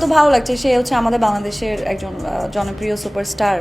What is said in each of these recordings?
তো ভালো লাগছে। সে হচ্ছে আমাদের বাংলাদেশের একজন জনপ্রিয় সুপারস্টার।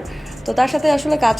তো তার সাথে আসলে কাজ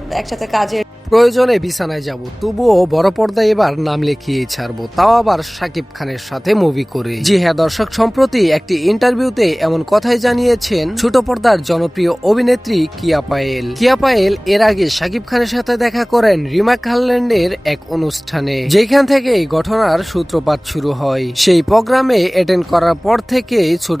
একসাথে কাজের প্রয়োজনে বিছানায় যাব। তবুও বড় পর্দায় এবার নাম লিখিয়ে ছাড়বো। তাও আবার সাকিব খানের সাথে মুভি করে। জি হ্যাঁ দর্শক, সম্প্রতি একটি ইন্টারভিউতে এমন কথাই জানিয়েছেন ছোট পর্দার জনপ্রিয় অভিনেত্রী কিয়া পায়েল। কিয়া পায়েল এর আগে সাকিব খানের সাথে দেখা করেন রিমা খাল্যান্ডের এক অনুষ্ঠানে, যেখান থেকে এই ঘটনার সূত্রপাত শুরু হয়। সেই প্রোগ্রামে অ্যাটেন্ড করার পর থেকে ছোট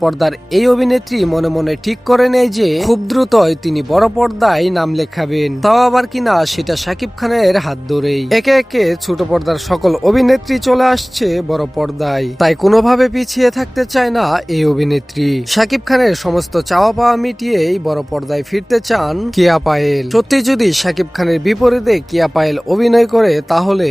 পর্দার এই অভিনেত্রী মনে মনে ঠিক করে নেয় যে, খুব দ্রুতই তিনি বড় পর্দায় নাম লেখাবেন। তাও আবার কিনা সেটা শাকিব খানের হাত ধরেই। একে একে ছোট পর্দার সকল অভিনেত্রী চলে আসছে বড় পর্দায়। তাই কোনোভাবে পিছিয়ে থাকতে চায় না এই অভিনেত্রী। শাকিব খানের সমস্ত চাওয়া পাওয়া মিটিয়েই বড় পর্দায় ফিরতে চান কিয়া পায়েল। সত্যি যদি শাকিব খানের বিপরীতে কিয়া পায়েল অভিনয় করে, তাহলে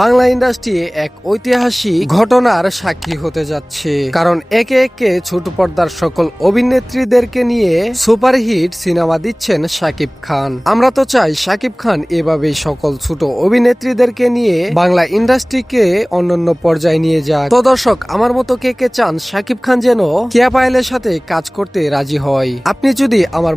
বাংলা ইন্ডাস্ট্রি এক ঐতিহাসিক ঘটনার সাক্ষী হতে যাচ্ছে। কারণ একে একে ছোট পর্দার সকল অভিনেত্রীদেরকে নিয়ে সুপারহিট সিনেমা দিচ্ছেন শাকিব খান। আমরা তো চাই শাকিব খান এভাবে সকল ছোট অভিনেত্রীদেরকে নিয়ে বাংলা ইন্ডাস্ট্রিকে অন্যান্য পর্যায়ে নিয়ে যাক। তো দর্শক, আমার মতো কে কে চান শাকিব খান যেন কিয়া পায়েলের সাথে কাজ করতে রাজি হয়? আপনি যদি আমার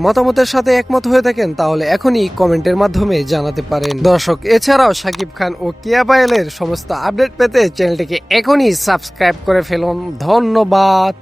মতামতের সাথে একমত হয়ে থাকেন, তাহলে এখনই কমেন্টের মাধ্যমে জানাতে পারেন। দর্শক, এছাড়াও শাকিব খান ও কিয়া পায়েলের সমস্ত আপডেট পেতে চ্যানেলটিকে এখনই সাবস্ক্রাইব করে ফেলুন। ধন্যবাদ।